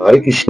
হরে কৃষ্ণ।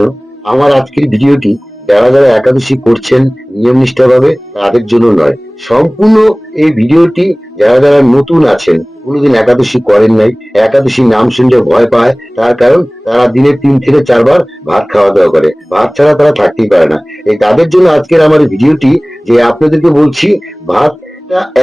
আমার আজকের ভিডিওটি যারা যারা একাদশী করছেন নিয়ম ভাবে তাদের জন্য নয়। সম্পূর্ণ এই ভিডিওটি যারা যারা নতুন আছেন, কোনোদিন একাদশী করেন নাই একাদশী নাম শুনলে ভয় পায়, তার কারণ তারা দিনে তিন থেকে চারবার ভাত খাওয়া দাওয়া করে। ভাত ছাড়া তারা থাকতেই পারে না। এই তাদের জন্য আজকের আমার ভিডিওটি যে আপনাদেরকে বলছি ভাত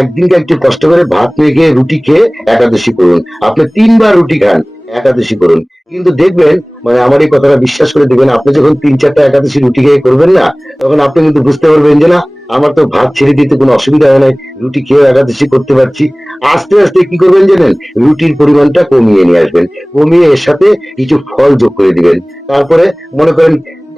একদিনকে একটু কষ্ট করে ভাত মেখে, রুটি খেয়ে একাদশী করুন। আপনি তিনবার রুটি খান। একাদশী করুন। কিন্তু দেখবেন মানে আমার এই কথাটা বিশ্বাস করে দেখবেন, আপনি যখন তিন চারটা একাদশী রুটি খেয়ে করবেন না, তখন আপনি কিন্তু বুঝতে পারবেন যে না, আমার তো ভাত ছেড়ে দিতে কোনো অসুবিধা হয় নাই, রুটি খেয়ে একাদশী করতে পারছি। আস্তে আস্তে কি করবেন জানেন? রুটির পরিমাণটা কমিয়ে নিয়ে আসবেন। কমিয়ে এর সাথে কিছু ফল যোগ করে দিবেন। তারপরে মনে করেন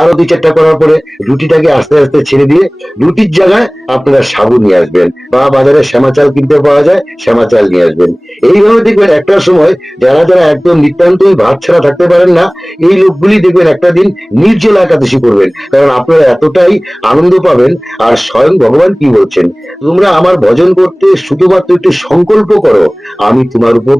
আরও দুই চারটা করার পরে রুটিটাকে আস্তে আস্তে ছেড়ে দিয়ে রুটির জায়গায় আপনারা সাবু নিয়ে আসবেন বা বাজারে শ্যামা চাল কিনতে পাওয়া যায়, শ্যামা চাল নিয়ে আসবেন। এইভাবে দেখবেন একটা সময় যারা যারা একদম নিতান্তই ভাত ছাড়া থাকতে পারেন না, এই লোকগুলি দেখবেন একটা দিন নির্জল একাদশী করবেন। কারণ আপনারা এতটাই আনন্দ পাবেন আর স্বয়ং ভগবান কি বলছেন? তোমরা আমার ভজন করতে শুধুমাত্র একটু সংকল্প করো, আমি তোমার উপর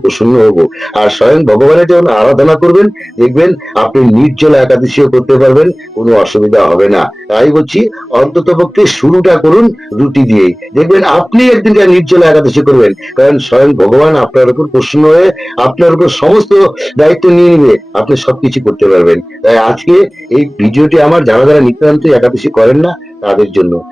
প্রসন্ন হব। আর স্বয়ং ভগবানের যখন আরাধনা করবেন, দেখবেন আপনি নির্জল একাদশীও করতে পারবেন কোনো অসুবিধা হবে না। তাই বলছি, অন্তত পক্ষে শুরুটা করুন রুটি দিয়ে। দেখবেন আপনি একদিন নির্জল একাদশী করবেন। কারণ স্বয়ং ভগবান আপনার উপর প্রসন্ন হয়ে আপনার উপর সমস্ত দায়িত্ব নিয়ে নিবে। আপনি সবকিছু করতে পারবেন। তাই আজকে এই ভিডিওটি আমার যারা যারা নিত্যান্ত একাদশী করেন না, তাদের জন্য।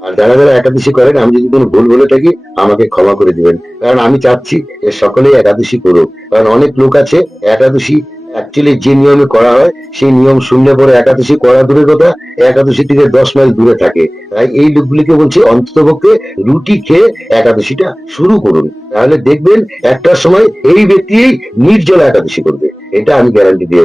আর যারা যারা একাদশী করেন, আমি যদি কোনো ভুল বলে থাকি, আমাকে ক্ষমা করে দিবেন। কারণ আমি চাচ্ছি যে সকলেই একাদশী করুক। কারণ অনেক লোক আছে, একাদশী অ্যাকচুয়ালি যে নিয়মে করা হয়, সেই নিয়ম শুনলে পরে একাদশী করা দূরের কথা, একাদশী থেকে দশ মাইল দূরে থাকে। তাই এই লোকগুলিকে বলছি, অন্ততপক্ষে রুটি খেয়ে একাদশীটা শুরু করুন। তাহলে দেখবেন একটা সময় এই ব্যক্তি নির্জলা একাদশী করবে। এটা আমি গ্যারান্টি দিয়ে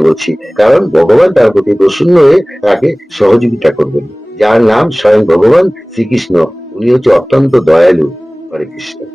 বলছি। কারণ ভগবান তার প্রতি প্রসন্ন হয়ে তাকে সহযোগিতা করবেন। যার নাম স্বয়ং ভগবান শ্রীকৃষ্ণ। উনি হচ্ছে অত্যন্ত দয়ালু হরে কৃষ্ণ।